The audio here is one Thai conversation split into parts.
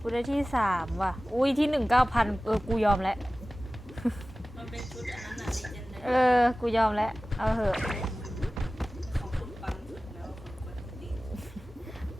กูได้ที่สามว่ะ อุ้ยที่หนึ่งเก้าพันเออ กูยอมแล้ว มันเป็นชุดอันนั้นน่ะเลเจนเดเออ กูยอมแล้ว เอาเหอะ ของคุณปังสุดแล้วของคนตี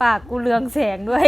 ปากกูเรืองแสงด้วย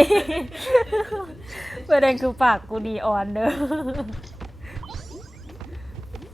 ประเด็นคือปากกูดีออนเด้อ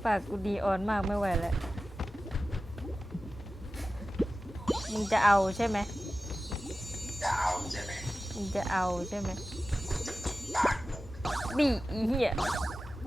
ปากกูดีออนมากไม่ไหวแล้ว มึงจะเอาใช่ไหมจะเอาใช่ไหม มึงจะเอาใช่ไหมดีอีเหี้ย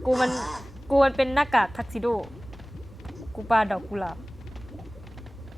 กูมันกูมันเป็นหน้ากากทักซิโด กูปาดอกกุหลาบ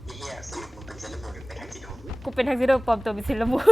เหี้ยสรุปมึงเป็นเซเลบหรือเป็นท็กซี่โดกูเป็นทักซิโดปลอมตัวเป็นซิลลามูน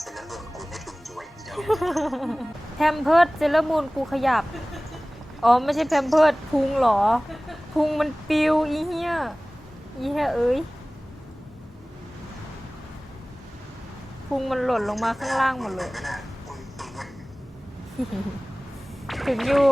เซเลบกูไม่ถึงจวยอีเดียวแพมเพิร์ดเซเลอร์มูนกูขยับ อ๋อไม่ใช่แพมเพิร์ดพุงเหรอ พุงมันปิวอีเหี้ยอีเหี้ยเอ้ย พุงมันหล่นลงมาข้างล่างหมดเลย ถึงอยู่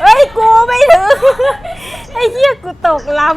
เอ้ย กูไม่ถึง ไอ้เหี้ยกูตกลำ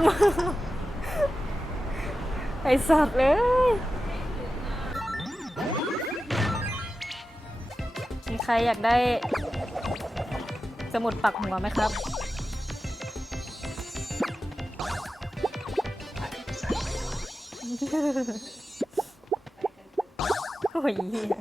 ไอ้สัตว์เลยมีใครอยากได้ สมุดปักหัวไหมครับโอ้ ยเหี้ย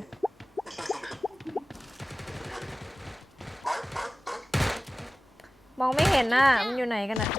มองไม่เห็นน่ะมันอยู่ไหนกันน่ะ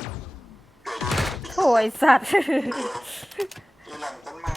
โถ่ไอ้สัตว์ อยู่หลังต้นไม้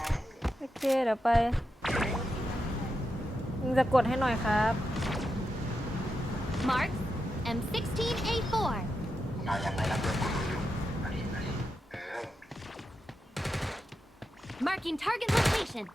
โอเค เดี๋ยวไป มึงจะกดให้หน่อยครับ Mark M16A4. เอาอย่างไรรับเรื่องกูอยู่อันนี้อันนี้เออ Marking target location.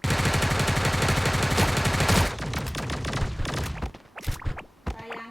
ตายยัง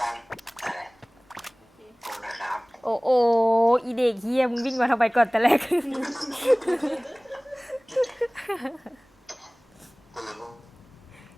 ยังแต่กูนะครับ โอ้โออีเด็กเฮียมึงวิ่งมาทำไมก่อนแต่แรกกูเลยรู้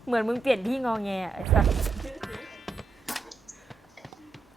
เหมือนมึงเปลี่ยนที่งอแงอะไอ้สัส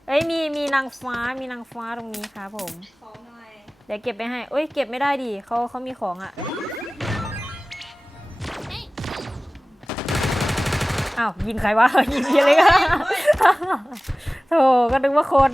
เอ้ยมีมีนางฟ้ามีนางฟ้าตรงนี้ครับผม ของหน่อยเดี๋ยวเก็บไปให้เอ้ยเก็บไม่ได้ดิเขาเขามีของอะอ้าวยิงใครวะ ยิงเฮียเลยอะโธ่ก็นึกว่าคน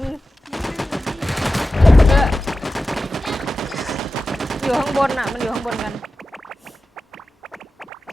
เออ อยู่ข้างบนอะ มันอยู่ข้างบนกัน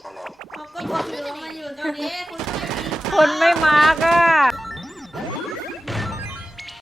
เขาเลยเขาก็บอกอยู่ว่ามันอยู่ตรงนี้คุณก็ไม่มี คนไม่มาร์กอะ